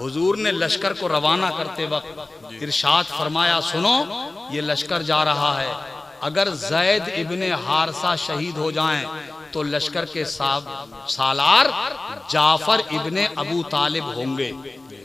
हुजूर ने लश्कर को रवाना करते वक्त इरशाद फरमाया, सुनो, ये लश्कर जा रहा है। अगर जैद इब्ने हारसा शहीद हो जाएँ तो लश्कर के सालार जाफ़र इब्ने अबू तालिब होंगे।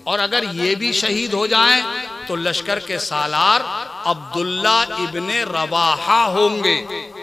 और अगर ये भी शहीद हो जाएँ तो लश्कर के सालार अब्दुल्ला इब्ने रवाहा होंगे।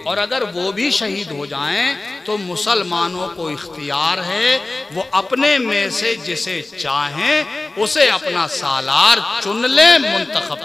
और अगर वो भी शहीद हो जाएँ तो मुसलमानों को इख्तियार है। वो अपने में से जिसे चाहें उसे अपना सालार चुन ले मुंतखब।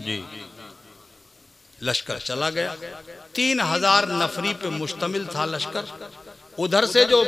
जी। लश्कर चला गया। तीन हज़ार नफरी पे मुश्तमिल था लश्कर। उधर से जो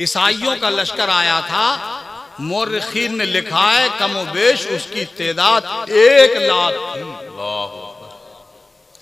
ईसाइयों का लश्कर आया था मोरखीन ने लिखा है कमोबेश उसकी तादाद एक लाख थी।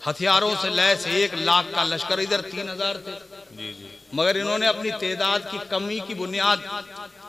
हथियारों से लैस एक लाख का लश्कर इधर तीन हज़ार थे। जी जी। मगर इन्होंने अपनी तादाद की कमी की बुनियाद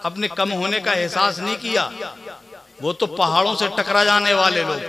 अपने कम होने का एहसास नहीं किया। वो तो पहाड़ों से टकरा जाने वाले लोग।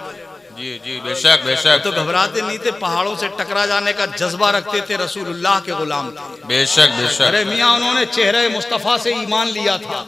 जी जी बेशक बेशक। तो घबराते नहीं थे पहाड़ों से टकरा जाने का जज्बा रखते थे रसूलुल्लाह के गुलाम। बेशक बेशक। अरे मियाँ उन्होंने चेहरे मुस्तफ़ा से ईमान लिया था।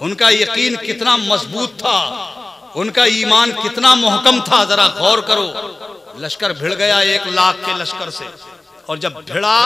उनका यकीन कितना मज़बूत था। उनका ईमान कितना मोहकम था, जरा गौर करो। लश्कर भिड़ गया एक लाख के लश्कर से। और जब भिड़ा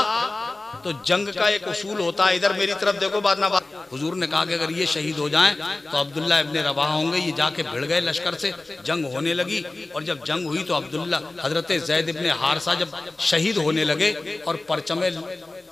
तो जंग का एक उसूल होता है। इधर मेरी तरफ़ देखो बात ना बात। हुजूर ने कहा कि अगर ये शहीद हो जाएँ तो अब्दुल्ला इब्ने रवा होंगे। ये जाके भिड़ गए लश्कर से। जंग होने लगी। और जब जंग हुई तो अब्दुल्ला हज़रत जैद इब्ने हारसा जब शहीद होने लगे और परचमे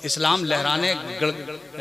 इस्लाम लहराने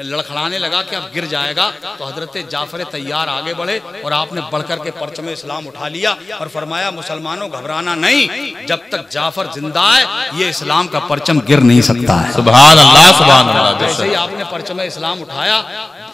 लड़खड़ाने लगा कि अब गिर जाएगा तो हज़रत जाफ़र तैयार आगे बढ़े और आपने बढ़कर के परचम इस्लाम उठा लिया और फरमाया मुसलमानों घबराना नहीं जब तक जाफ़र ज़िंदा है ये इस्लाम का परचम गिर नहीं सकता है। अल्लाह अल्लाह जैसे ही आपने परचम इस्लाम उठाया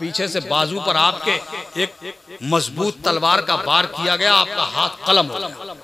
पीछे से बाजू पर आपके एक मज़बूत तलवार का वार किया गया आपका हाथ कलम हो गया।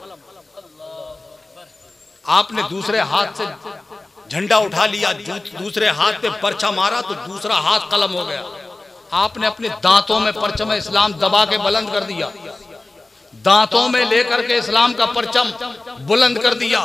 आपने दूसरे हाथ से झंडा उठा लिया दूसरे हाथ पे परचा मारा तो दूसरा हाथ कलम हो गया। आपने अपने दांतों में परचम इस्लाम दबा के बुलंद कर दिया। दांतों में लेकर के इस्लाम का परचम बुलंद कर दिया।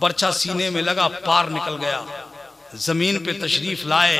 बर्चा सीने में लगा, पार निकल गया। ज़मीन पे तशरीफ़ लाए।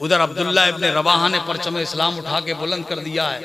उधर अब्दुल्ला इब्ने रवाहा ने परचम इस्लाम उठा के बुलंद कर दिया है।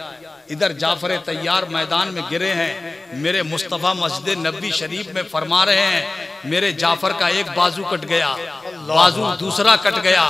इधर जाफ़र तैयार मैदान में गिरे हैं। मेरे मुस्तफ़ा मस्जिद नबी शरीफ में फरमा रहे हैं। मेरे जाफ़र का एक बाजू कट गया बाजू दूसरा कट गया।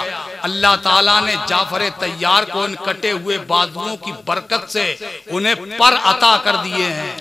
अल्लाह ताला ने जाफ़र तैयार को इन कटे हुए बाजुओं की बरकत से उन्हें पर अता कर दिए हैं।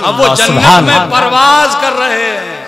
अब वो जन्नत में परवाज कर रहे हैं।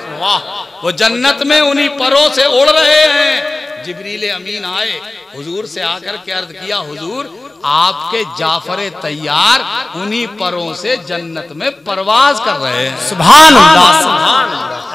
वो जन्नत में उन्हीं परों से उड़ रहे हैं। जिबरील अमीन आए हुजूर से आकर के अर्ज़ किया हुजूर आपके जाफ़र तैयार उन्हीं परों से जन्नत में परवाज कर रहे हैं। सुभान अल्लाह सुभान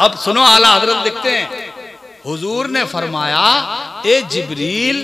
अब सुनो आला हज़रत दिखते हैं। हुजूर ने फरमाया ए जिबरील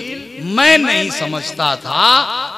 मैं नहीं समझता था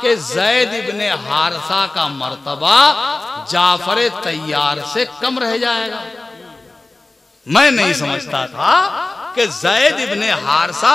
कि जैद इब्ने हारसा का मर्तबा जाफ़र तैयार से कम रह जाएगा। मैं नहीं समझता था कि जैद इब्ने हारसा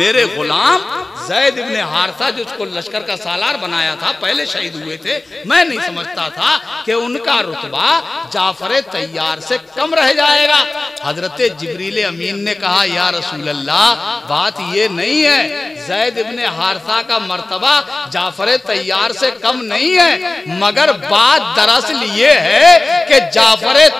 मेरे गुलाम जैद इब्ने हारसा जो उसको लश्कर का सालार बनाया था, पहले शहीद हुए थे, मैं नहीं समझता था कि उनका रुतबा जाफ़र तैयार से कम रह जाएगा। हज़रत जिबरील अमीन ने कहा, या रसूल अल्लाह बात ये नहीं है, जैद इब्ने हारसा का मर्तबा जाफ़र तैयार से कम नहीं है, मगर बात दरअसल ये है कि जाफ़र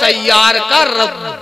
तैयार का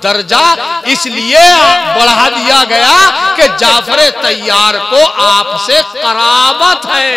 दर्जा इसलिए बढ़ा दिया गया कि जाफ़र तैयार को आपसे कराबत है।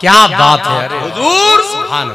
क्या बात है? अरे हुजूर सुभान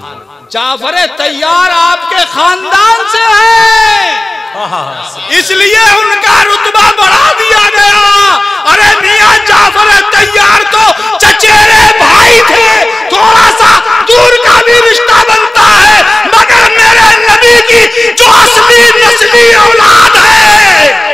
जाफ़र तैयार आपके खानदान से है। इसलिए उनका रुतबा बढ़ा दिया गया। अरे मियाँ जाफ़र तैयार तो चचेरे भाई थे थोड़ा सा दूर का भी रिश्ता बनता है मगर मेरे नबी की जो असली नस्ली औलाद है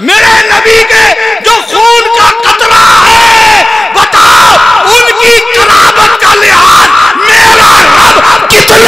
मेरे नबी के जो खून का कतरा है बताओ उनकी कराबत का लिहाज मेरा रब कितना फरमा रहा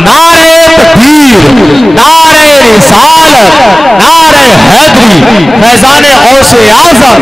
नारे तकबीर, नारे नारे हैदरी, फैजान औसे आज़म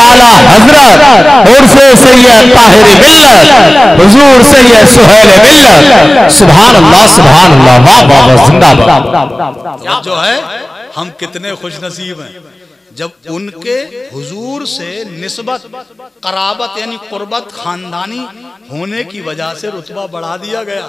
आला हज़रत उर्फे सैयद ताहिर मिल्लत, हुजूर सैयद सुहेल अल्लाह अल्लाह वाह वाह जिंदाबाद। जो है, हम कितने खुश नसीब हैं। जब उनके हुजूर से निस्बत कराबत यानी कुर्बत खानदानी होने की वजह से रुतबा बढ़ा दिया गया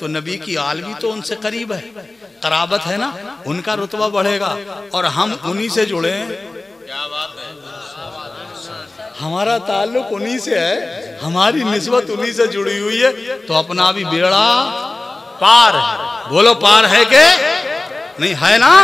तो नबी की आल भी तो उनसे करीब है। कराबत है ना? उनका रुतबा बढ़ेगा। और हम उन्हीं से जुड़े क्या बात है। हमारा ताल्लुक उन्हीं से है। हमारी निस्बत उन्हीं से जुड़ी हुई है। तो अपना भी बेड़ा पार बोलो, पार है के? नहीं, है ना?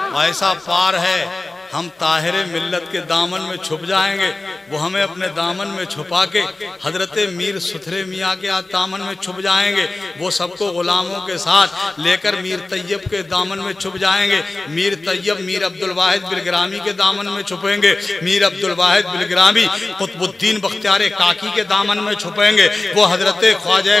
ऐसा पार है। हम ताहिर मिल्लत के दामन में छुप जाएँगे। वो हमें अपने दामन में छुपा के हज़रत मीर सुथरे मियाँ के दामन में छुप जाएँगे। वो सबको गुलामों के साथ लेकर मीर तैयब के दामन में छुप जाएँगे। मीर तैयब, मीर अब्दुल वाहिद बिलग्रामी के दामन में छुपेंगे। मीर अब्दुल वाहिद बिलग्रामी कुतुबुद्दीन बख्तियार काकी के दामन में छुपेंगे। वो हज़रत ख्वाजा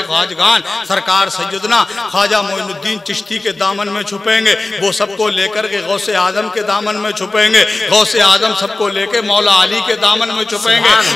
ख्वाजगान, सरकार सैदना ख्वाजा मोइनुद्दीन चिश्ती के दामन में छुपेंगे। वो सबको लेकर के गौसे आज़म के दामन में छुपेंगे। गौसे आज़म सबको लेके मौला अली के दामन में छुपेंगे।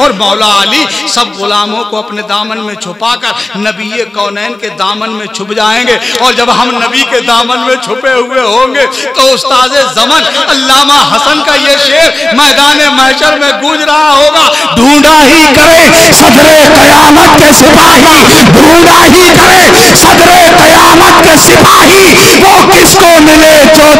और मौला अली सब गुलामों को अपने दामन में छुपाकर नबी कौनैन के दामन में छुप जाएँगे। और जब हम नबी के दामन में छुपे हुए होंगे तो उस्ताद जमन अल्लामा हसन का ये शेर मैदान मैशर में गूंज रहा होगा। ढूंढा ही करे सदरे कयामत के सिपाही। ढूंढा ही करे सदरे कयामत के सिपाही। वो किसको मिले जो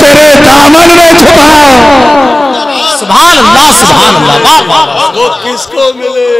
तेरे दामन में छुपा? सुभान अल्लाह सुभान अल्लाह वाह वाह वाह। वो किसको मिले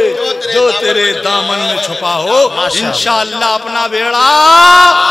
जो तेरे दामन में छुपा हो इंशाअल्लाह अपना बेड़ा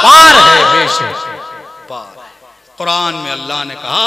पार है बेशक। पार। कुरान में अल्लाह ने कहा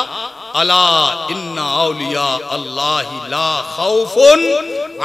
अला इन्ना औलिया अल्लाह ला खौफुन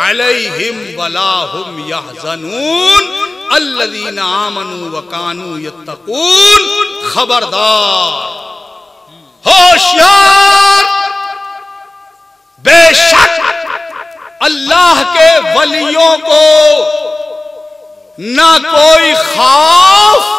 अलैहिम वला हुम यहजनून। अल्लज़ीना आमनू व कानू यत्तकून। खबरदार होशियार। बेशक अल्लाह के वलियों को ना कोई खौफ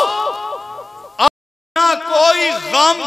ना कोई गम।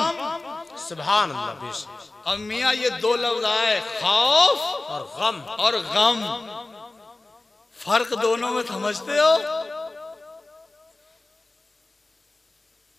सुभान अल्लाह अब मियाँ, ये दो लफ्ज आए, खौफ और गम। और गम। फ़र्क दोनों में समझते हो?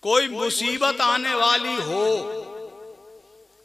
कोई मुसीबत आने वाली हो,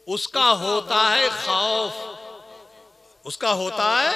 उसका होता है खौफ। उसका होता है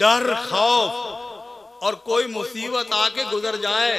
डर खौफ। और कोई मुसीबत आके गुजर जाए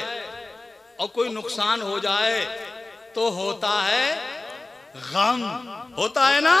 और कोई नुकसान हो जाए तो होता है गम। होता है ना?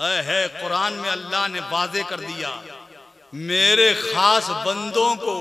है, है कुरान में अल्लाह ने वाजे कर दिया मेरे खास बंदों को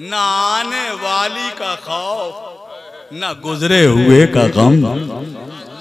न आने वाली का खौफ न गुजरे हुए का गम।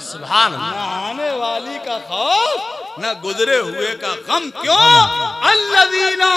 सुभान न आने वाली का खौफ। न गुजरे हुए का गम क्यों? अल्लज़ीना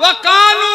व कानू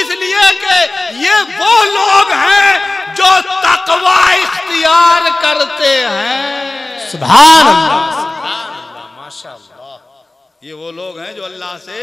इसलिए कि ये वो लोग हैं जो तकवा इख्तियार करते हैं। सुभान अल्लाह ये वो लोग हैं जो अल्लाह से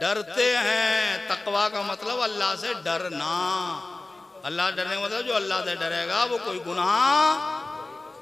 डरते हैं। तकवा का मतलब अल्लाह से डरना। अल्लाह डरने का मतलब जो अल्लाह से डरेगा वो कोई गुनाह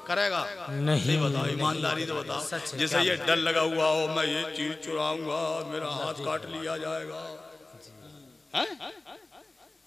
करेगा। नहीं। बताओ ईमानदारी से बताओ। जैसे ये डर लगा हुआ हो मैं ये चीज़ चुराऊँगा मेरा हाथ काट लिया जाएगा। हैं?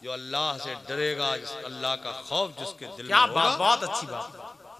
जो अल्लाह से डरेगा अल्लाह का खौफ जिसके दिल क्या बहुत अच्छी बात।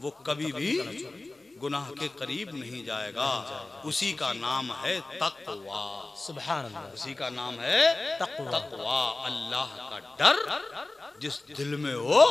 वो कभी भी गुनाह के करीब नहीं जाएगा। उसी का नाम है तकवा। अल्लाह उसी का नाम है तकवा। तकवा। अल्लाह का डर जिस दिल में हो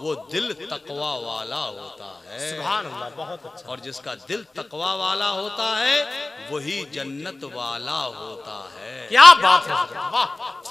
वो दिल तकवा वाला होता है। सुभान अल्लाह बहुत अच्छा। और जिसका दिल तकवा वाला होता है वही जन्नत वाला होता है। क्या बात है वाह।